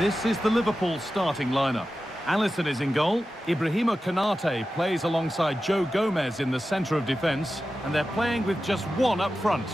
This is the Liverpool starting lineup. Alisson is in goal. Ibrahima Konate plays alongside Joe Gomez in the centre of defence. And they're playing with just one up front.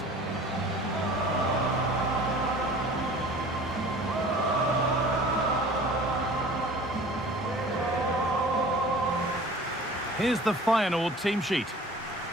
Here's the Feyenoord team sheet.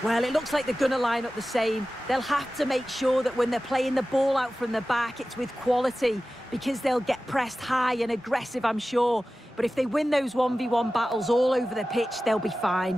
Well, it looks like they're going to line up the same. They'll have to make sure that when they're playing the ball out from the back, it's with quality, because they'll get pressed high and aggressive, I'm sure. But if they win those 1v1 battles all over the pitch, they'll be fine.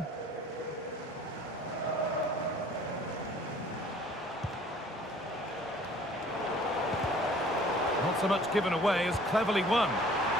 Not so much given away as cleverly won.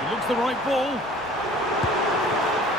He looks the right ball.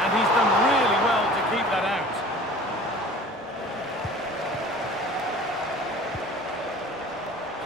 And he's done really well to keep that out.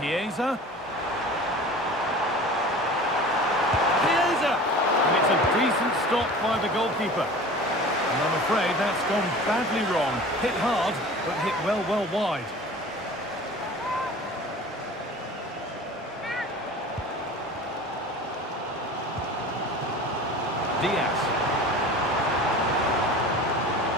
Chiesa. Chiesa! And it's a decent stop by the goalkeeper. And I'm afraid that's gone badly wrong. Hit hard, but hit well, well wide. Diaz.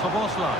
Szoboszlai.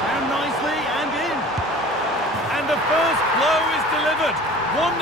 Found nicely and in. And the first blow is delivered. 1-0.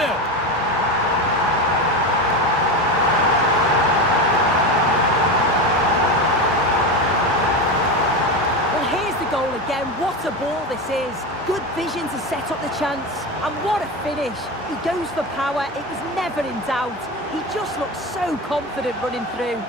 Well, here's the goal again. What a ball this is. Good vision to set up the chance. And what a finish. He goes for power. It was never in doubt. He just looks so confident running through.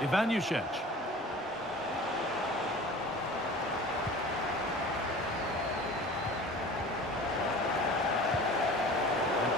Ivan And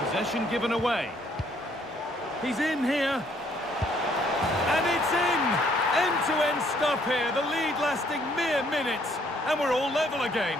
possession given away. He's in here. And it's in! End-to-end -end stuff here. The lead lasting mere minutes. And we're all level again.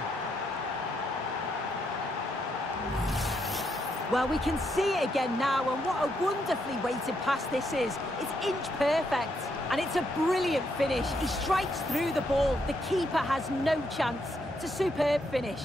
Well, we can see it again now, and what a wonderfully weighted pass this is. It's inch perfect, and it's a brilliant finish. He strikes through the ball. The keeper has no chance. It's a superb finish.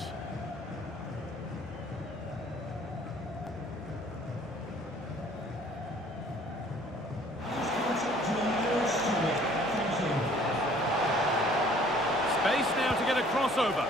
Space now to get a crossover.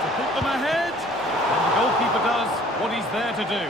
To put them ahead. And the goalkeeper does what he's there to do.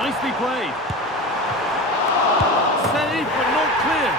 Nicely played. Saved but not cleared.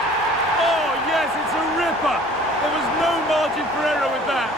Oh, yes, it's a ripper. There was no margin for error with that.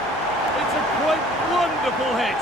It's a quite wonderful hit.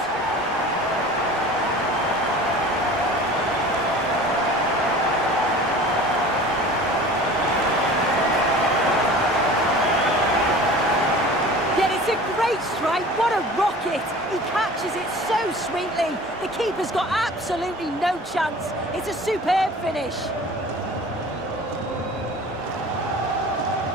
It's a great strike. What a rocket. He catches it so sweetly. The keeper's got absolutely no chance. It's a superb finish.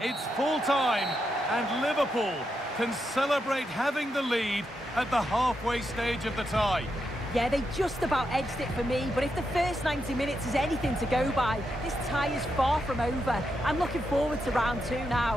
It's full time, and Liverpool can celebrate having the lead at the halfway stage of the tie. Yeah, they just about edged it for me, but if the first 90 minutes is anything to go by, this tie is far from over. I'm looking forward to round two now.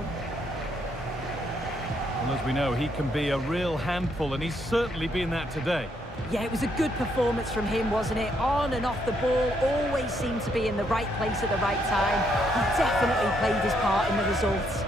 Well, as we know, he can be a real handful, and he's certainly been that today. Yeah, it was a good performance from him, wasn't it? On and off the ball, always seemed to be in the right place at the right time. He definitely played his part in the results.